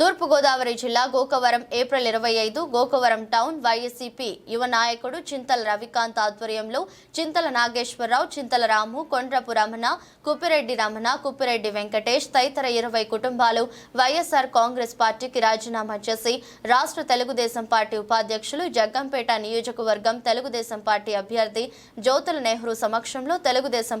తూర్పుగోదావరి జిల్లా గోకవరం ఏప్రిల్ ఇరవై ఐదు గోకవరం టౌన్ వైఎస్సీపీ యువ నాయకుడు చింతల రవికాంత్ ఆధ్వర్యంలో చింతల నాగేశ్వరరావు చింతల రాము కొండ్రపు రమణ కుప్పిరెడ్డి రమణ కుప్పిరెడ్డి వెంకటేష్ తదితర ఇరవై కుటుంబాలు వైఎస్ఆర్ కాంగ్రెస్ పార్టీకి రాజీనామా చేసి రాష్ట్ర తెలుగుదేశం పార్టీ ఉపాధ్యక్షులు జగ్గంపేట నియోజకవర్గం తెలుగుదేశం పార్టీ అభ్యర్థి జ్యోతుల నెహ్రూ సమక్షంలో తెలుగుదేశం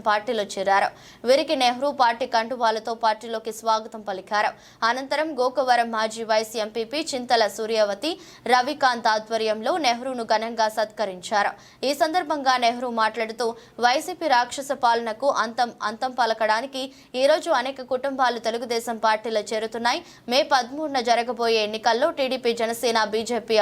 పార్టీలో చేరారు. వీరికి నెహ్రూ పార్టీ కండువాలతో పార్టీలోకి స్వాగతం పలికారు. అనంతరం గోకవరం మాజీ వైస్ ఎంపీపీ చింతల సూర్యవతి రవికాంత్ ఆధ్వర్యంలో నెహ్రూను ఘనంగా సత్కరించారు. ఈ సందర్భంగా నెహ్రూ మాట్లాడుతూ వైసీపీ రాక్షస పాలనకు అంతం అంతం పలకడానికి ఈ రోజు అనేక కుటుంబాలు తెలుగుదేశం పార్టీలో చేరుతున్నాయి. మే పదమూడున జరగబోయే ఎన్నికల్లో టీడీపీ జనసేన బీజేపీ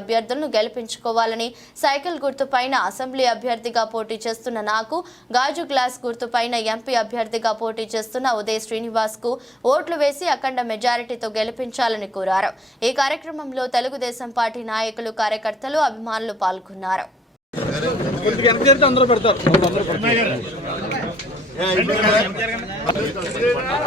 అభ్యర్థులను గెలిపించుకోవాలని సైకిల్ గుర్తుపైన అసెంబ్లీ అభ్యర్థిగా పోటీ చేస్తున్న నాకు గాజు గ్లాస్ గుర్తుపైన ఎంపీ అభ్యర్థిగా పోటీ చేస్తున్న ఉదయ్ శ్రీనివాస్కు ఓట్లు వేసి అఖండ మెజారిటీతో గెలిపించాలని కోరారు. ఈ కార్యక్రమంలో తెలుగుదేశం పార్టీ నాయకులు కార్యకర్తలు అభిమానులు పాల్గొన్నారు.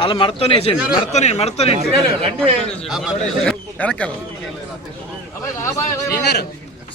అలా మడతోనే వేసేయండి మడతోనే మడతోనే.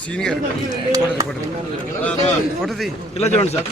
సీనియర్ ఫోటోది ఇలా చూడండి సార్.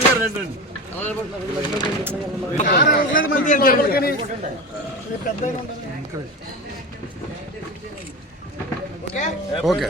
ఓకే?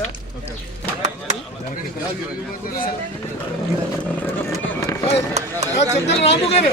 చంద్ర రాము గారు.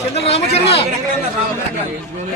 చంద్ర రామచంద్ర.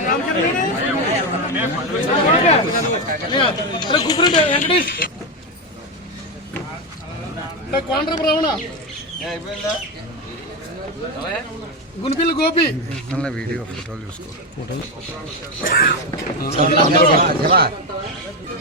రామచంద్ర కుబ్రెడ్డి వెంకటేష్. కోండ్రపు రమణ. గునిపిల్లి గోపి. అన్న వీడియో ఫోటోలు చూసుకో.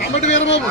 అమ్మటి వీరబాబు.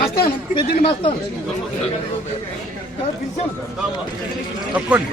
మస్తాను పెద్దండి మస్తాను. పిలిచాను తప్పండి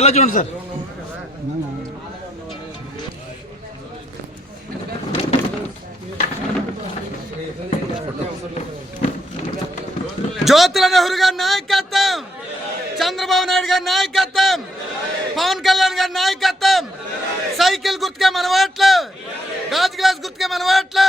ఇలా చూడండి సార్? జ్యోతుల నెహ్రూ గారి నాయకత్వం చంద్రబాబు నాయుడు గారి నాయకత్వం పవన్ కళ్యాణ్ గారి నాయకత్వం సైకిల్ గుర్తుకే మనవాట్లు గాజు గ్లాస్ గుర్తుకే మనవాట్లు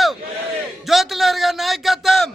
జ్యోతుల నెహ్రూ గారి నాయకత్వం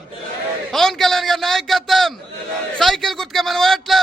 పవన్ కళ్యాణ్ గారి నాయకత్వం సైకిల్ గుర్తుకే మనవాట్లు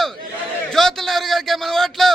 జ్యోతుల నెహ్రూ గారికి మనవాట్లు